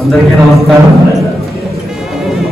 అందరికీ నమస్కారం.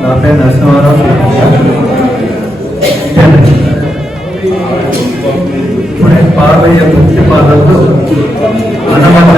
నా పేరు నరసింహారావు. ఇప్పుడే పార్వయ్య భక్తి పాదకు అన్నమాట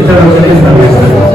ఇతర సర్వేశ్వరు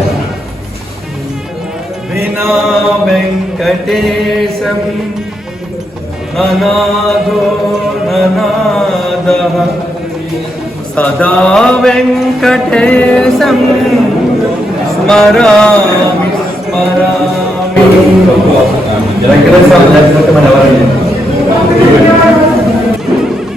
వినా వెంకటేశం ననాదో ననాద సదా వెంకటేశం స్మరామి స్మరామి.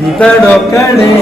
ఇతడొక్కడే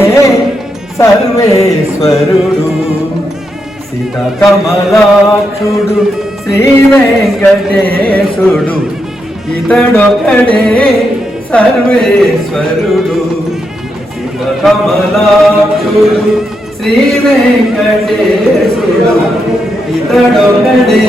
సర్వేశ్వరుడు సీత కమలాక్షుడు శ్రీ వెంకటేశుడు. ఇతడొక్కడే సర్వేశ్వరుడు శివ కమలాక్షుడు శ్రీ వెంకటేశ్వరుడు ఇతడొకడే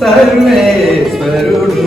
సర్వేశ్వరుడు.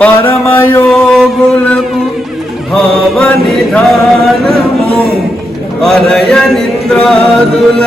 పరమయోగులకు భావ నిధానము అరయ నింద్రాదుల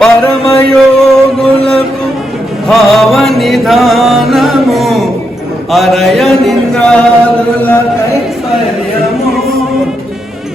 పరమయోగులకు భావ నిధానము అరయ నింద్రాదుల కైశ్వర్యము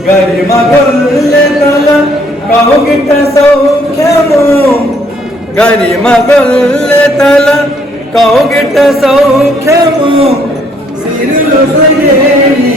గరిమ గొల్లెతల కౌగిట సౌఖ్యము గరిమ గొల్లెతల కౌగిట సౌఖ్యము సిరులు సయేని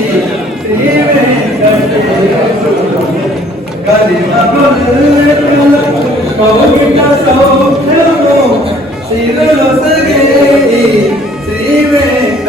శ్రీ వెంకటేశ్వరుడు. గరిమ గొల్లెతల కౌగిట సౌఖ్యము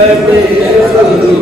వెంకటేశ్వరుడు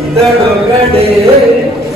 ఇతడొకడే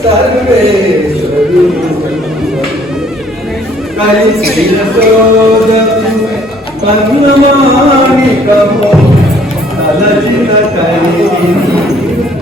సర్వేశ్వరుడు కలిసిన సోదరు పద్మమాణికము తలచిన కలిగి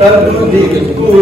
తగు దిక్కు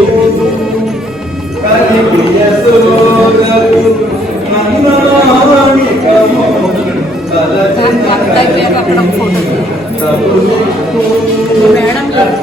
కలిపియ సోదరు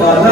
పద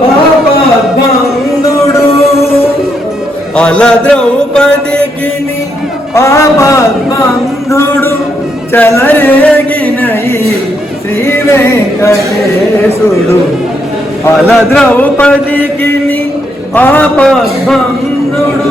పాపద్బంధుడు అల ద్రౌపదికి ఆపద్బంధుడు చలరేగినయి శ్రీ వెంకటేశుడు. అల ద్రౌపదికి ఆపద్బంధుడు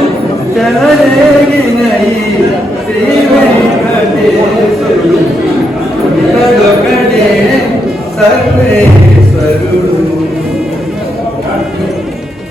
చలరేగినయి శ్రీ వెంకటేశుడు. ఇతడొకడే సర్వేశ్వరుడు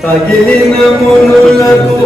తగిలిన మునులకు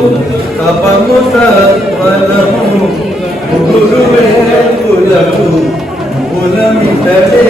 తపము సత్వలము గురు వేపులకు పులమితడే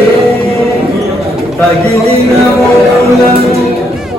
తగిలిన మునులకు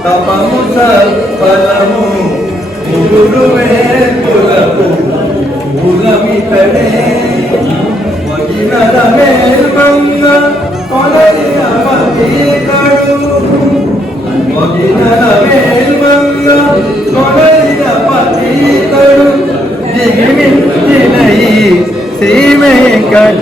తపము సత్ఫలము గురు వేపులకు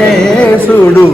వెంకటేశుడు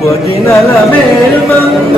పొగినల మేల్మంగ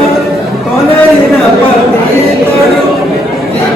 కొనైన పతీతడు.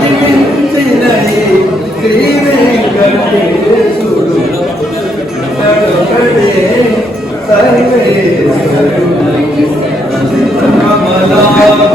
దిగిమించినయి శ్రీ వెంకటేశుడు ఇతడొకడే సర్వేశ్వరుడు. కమలాపుడు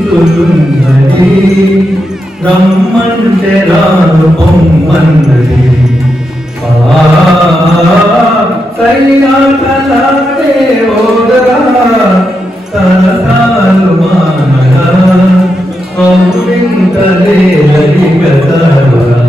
ఉడికించుతున్నది రమ్మంటే రాను పొమ్మన్నది సైనాటలాడే ఓదరా సరసాలు మానగా కౌరింతలే లలిగతరురా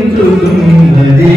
ఉడికించుతున్నది.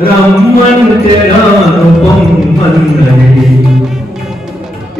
రమ్మంటే రాను పొమ్మన్నది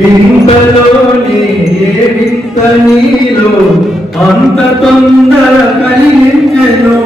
ఇంతలోనే ఏ వింత నీలో అంత తొందర కలిగించెను.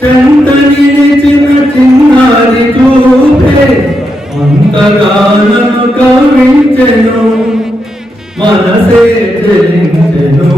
చెంత నిలిచిన చిన్నారి చూపే అంతగానను కవించెను. మనసే చెలించెను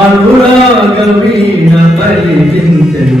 అనురాగ వీణ పలికించెను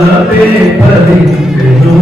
తలపే పదించెను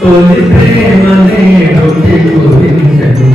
తొలి ప్రేమ నేడు చిగురించెను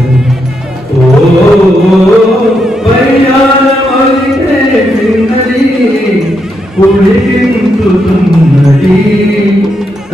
ఓ వయ్యారమలితే చిన్నది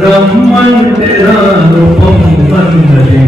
రమ్మంటే రాను పొమ్మన్నది